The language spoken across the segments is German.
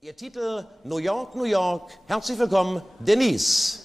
Ihr Titel New York, New York. Herzlich willkommen, Denise.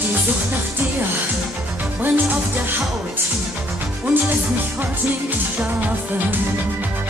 Die Sucht nach dir brennt auf der Haut und lässt mich heute nicht schlafen.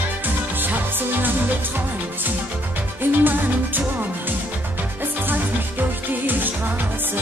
So lange geträumt in meinem Turm, es treibt mich durch die Straße.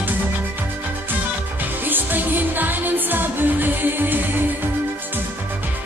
Ich spring hinein ins Labyrinth,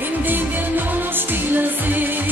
in dem wir nur noch Spiele sehen.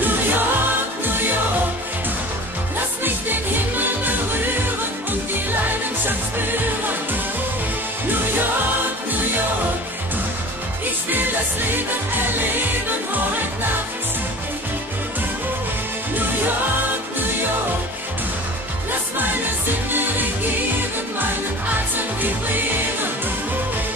New York, New York. Lass mich den Himmel berühren und die Leidenschaft spüren. New York, ich will das Leben erleben heute Nacht. New York,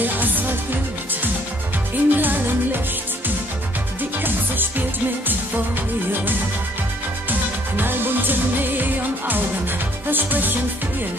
Der Asphalt glüht im grellen Licht. Die Katze spielt mit Feuer. Knallbunte Neonaugen versprechen viel.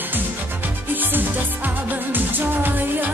Ich such das Abenteuer.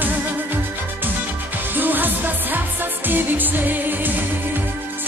Du hast das Herz, das ewig schlägt.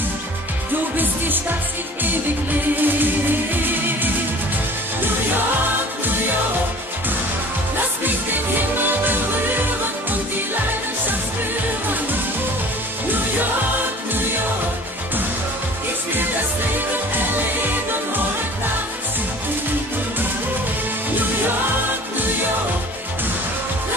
Du bist die Stadt, die ewig lebt.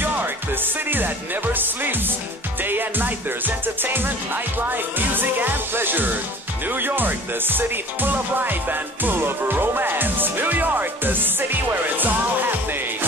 York, the city that never sleeps. Day and night there's entertainment, nightlife, music, and pleasure. New York, the city full of life and full of romance. New York, the city where it's all happening.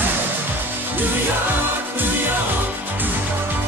New York, New York.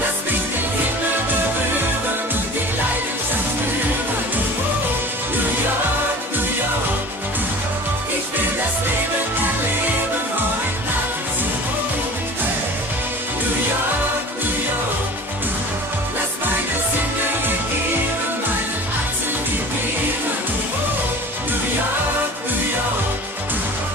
Let's be the the New York, New York.